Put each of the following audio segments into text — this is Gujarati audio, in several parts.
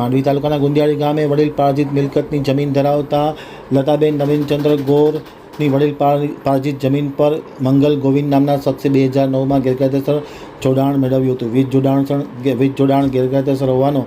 માંડવી તાલુકાના ગુંદિયાળી ગામે વડીલ પારજીત મિલકતની જમીન ધરાવતા લતાબેન નવીનચંદ્ર ગોરની વડીલ પાર- પારજીત જમીન પર મંગલ ગોવિંદ નામના શખ્સે બે હજાર નવમાં ગેરકાયદેસર જોડાણ મેળવ્યું હતું. વીજ જોડાણ વીજ જોડાણ ગેરકાયદેસર હોવાનો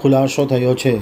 ખુલાસો થયો છે.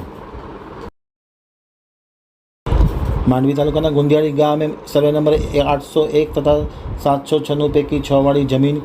માંડવી તાલુકાના ગુંદિયાળી ગામે સર્વે નંબર આઠસો એક તથા સાતસો છન્નું પૈકી છ વાળી જમીન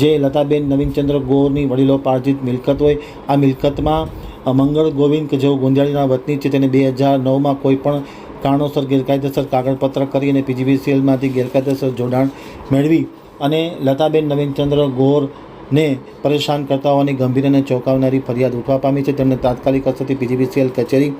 જે લતાબેન નવીનચંદ્ર ગોરની વડીલો પાર્જિત મિલકત હોય, આ મિલકતમાં મંગળ ગોવિંદ કે જેઓ ગુંદિયાળીના વતની છે, તેને બે હજાર નવમાં કોઈપણ કારણોસર ગેરકાયદેસર કાગળપત્ર કરી અને પીજીવીસીએલમાંથી ગેરકાયદેસર જોડાણ મેળવી અને લતાબેન નવીનચંદ્ર ગોરને પરેશાન કરતા હોવાની ગંભીર અને ચોંકાવનારી ફરિયાદ ઉઠવા પામી છે. તેમણે તાત્કાલિક અસરથી પીજીવીસીએલ કચેરી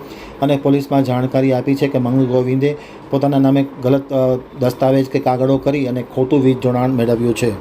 અને પોલીસમાં જાણકારી આપી છે કે મંગળ ગોવિંદે પોતાના નામે ગલત દસ્તાવેજ કે કાગળો કરી અને ખોટું વીજ જોડાણ મેળવ્યું છે.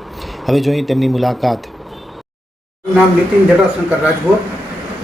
હવે જોઈએ તેમની મુલાકાત. નામ નીતિન જટાશંકર રાજગોર.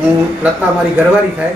હું લતા મારી ઘરવાળી થાય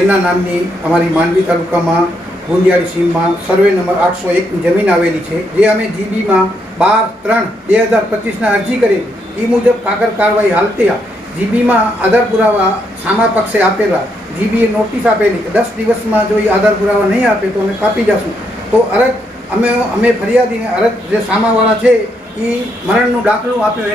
એમના નામની અમારી માંડવી તાલુકામાં ગુંદિયાળી સીમમાં સર્વે નંબર આઠસો એકની જમીન આવેલી છે, જે અમે જીબીમાં બાર ત્રણ બે હજાર પચીસના અરજી કરી એ મુજબ કાગળ કાર્યવાહી હાલતી જીબીમાં આધાર પુરાવા સામા પક્ષે આપેલા. જીબીએ નોટિસ આપેલી કે દસ દિવસમાં જો એ આધાર પુરાવા નહીં આપે તો અમે કાપી જશું. તો અરજ, અમે અમે ફરિયાદીને અરજ જે સામાવાળા છે એ મરણનું દાખલું આપ્યું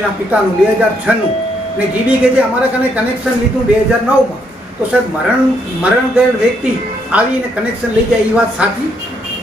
એના પિતાનું બે હજાર છનું. ને જીબી કે જે અમારા કને કનેક્શન લીધું બે હજાર નવમાં. તો સાહેબ મરણ મરણ ગયેલ વ્યક્તિ આવીને કનેક્શન લઈ જાય, એ વાત સાચી?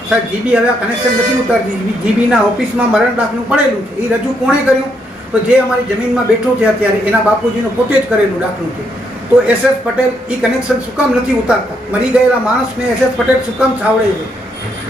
સાહેબ જીબી હવે આ કનેક્શન નથી ઉતારતી. જીબીના ઓફિસમાં મરણ દાખલું પડેલું છે. એ રજૂ કોણે કર્યું? તો જે અમારી જમીનમાં બેઠો છે અત્યારે, એના બાપુજીનું પોતે જ કરેલું દાખલું છે. તો એસ એસ પટેલ એ કનેક્શન શું કામ નથી ઉતારતા? મરી ગયેલા માણસને એસ એસ પટેલ શું કામ છાવડે છે?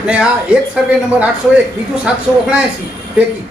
ને આ એક સર્વે નંબર આઠસો એક, બીજું સાતસો ઓગણએંસી પૈકી.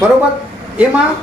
બરોબર? એમાં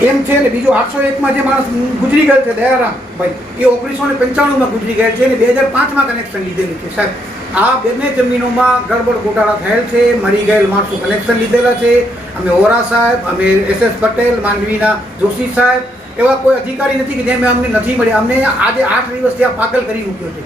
એમ છે ને બીજું આઠસો એકમાં જે માણસ ગુજરી ગયેલ છે, દયારામ ભાઈ, એ ઓગણીસો ને પંચાણુંમાં ગુજરી ગયેલ છે અને બે હજાર પાંચમાં કનેક્શન લીધેલું છે. સાહેબ, આ બંને જમીનોમાં ગડબડ ગોટાળા થયેલ છે, મરી ગયેલ માણસો કનેક્શન લીધેલા છે. અમે ઓરા સાહેબ, અમે એસ એસ પટેલ, માંડવીના જોશી સાહેબ, એવા કોઈ અધિકારી નથી કે જેમ અમને નથી મળ્યા અમને આજે આઠ દિવસથી આ પાગલ કરી મૂક્યો છે.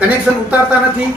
કનેક્શન ઉતારતા નથી.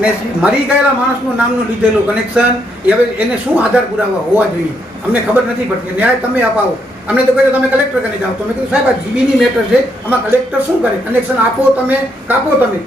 ને મરી ગયેલા માણસનું નામનું લીધેલું કનેક્શન એ હવે એને શું આધાર પુરાવા હોવા જોઈએ? અમને ખબર નથી પડતી. ન્યાય તમે અપાવો. અમને તો કહ્યું તમે કલેક્ટર કરીને જાઓ. તો મેં કીધું, સાહેબ, આ જીબીની મેટર છે. આમાં કલેક્ટર શું કરે? કનેક્શન આપો તમે, કાપો તમે.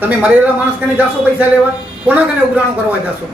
તમે મરેલા માણસ કને જાશો પૈસા લેવા? કોના કને ઉઘરાણું કરવા જાશો?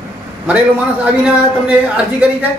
મરેલો માણસ આવીને તમને અરજી કરી જાય?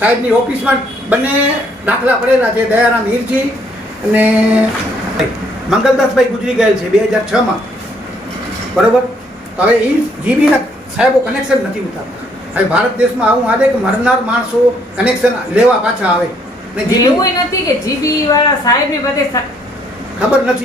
સાહેબની ઓફિસમાં બંને દાખલા પડેલા છે, દયારામ હીરજી અને મંગલદાસભાઈ ગુજરી ગયેલ છે, બે હજાર છમાં. બરોબર? તો હવે એ જીબીના સાહેબો કનેક્શન નથી ઉતારતા. હવે ભારત દેશમાં આવું હાલે કે મરનાર માણસો કનેક્શન લેવા પાછા આવે. ને જીબી નથી કે જીબી વાળા સાહેબ ને બધે ખબર નથી.